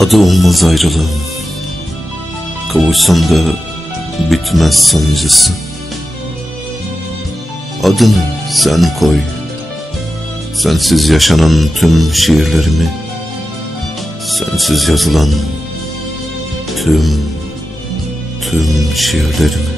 Adı olmaz ayrılığım Kavuşsam da bitmez sancısı. Adını sen koy. Sensiz yaşanan tüm şiirlerimi Sensiz yazılan tüm tüm şiirlerimi.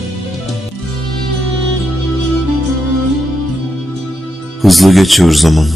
Hızlı geçiyor zaman.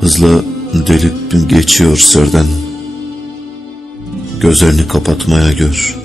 Hızla delip geçiyor serden Gözlerini kapatmaya gör.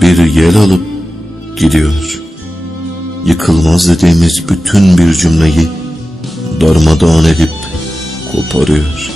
Bir yel alıp gidiyor. Yıkılmaz dediğimiz bütün bir cümleyi Darmadağın edip koparıyor.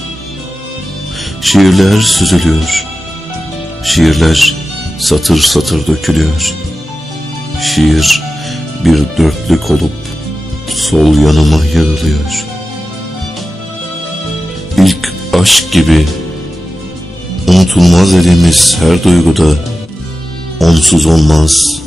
Şiirler süzülüyor. Şiirler satır satır dökülüyor. Şiir bir dörtlük olup sol yanıma yığılıyor. İlk aşk gibi unutulmaz dediğimiz her duyguda. Onsuz olmaz,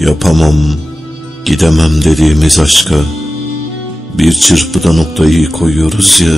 yapamam, gidemem dediğimiz aşka. Bir çırpıda noktayı koyuyoruz ya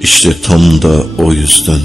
işte tam da o yüzden.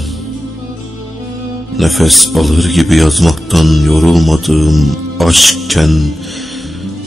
Nefes alır gibi yazmaktan yorulmadığım aşkken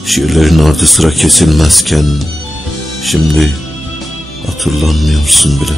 şiirlerin ardı sıra kesilmezken şimdi hatırlanmıyorsun bile.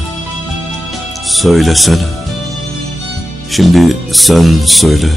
Söylesene şimdi sen söyle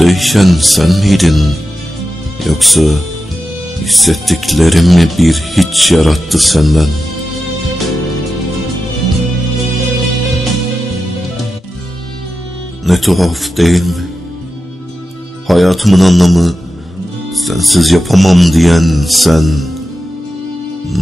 değişen sen miydin yoksa hissettiklerimi bir hiç yarattı senden ne tuhaf değil mi hayatımın anlamı sensiz yapamam diyen sen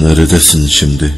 Neredesin şimdi?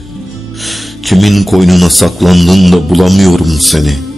Kimin koynuna saklandın da bulamıyorum seni.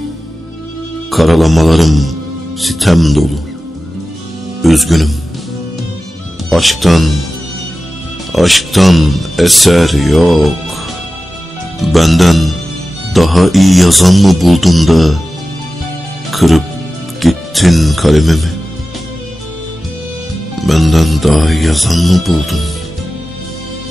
Karalamalarım sitem dolu. Üzgünüm. Aşktan, aşktan eser yok. Benden daha iyi yazan mı buldun da kırıp gittin kalemimi? Benden daha iyi yazan mı buldun?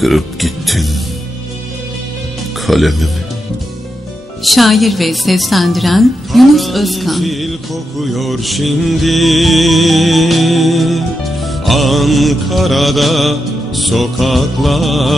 kırıp gittin kalemimi. Şair ve seslendiren Yunus Özkan. kokuyor şimdi. Ankara'da sokaklar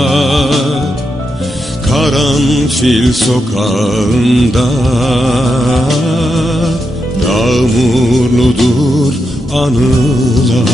Karanfil sokağında. Yağmurludur anılar.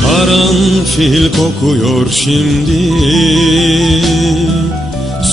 Karanfil kokuyor şimdi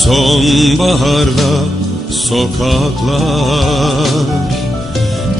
Sonbaharda sokaklar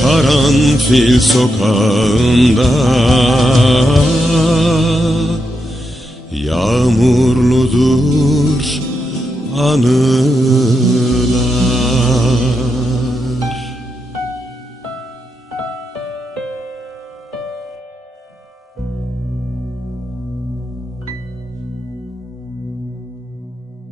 Karanfil sokağında. Yağmurludur anılar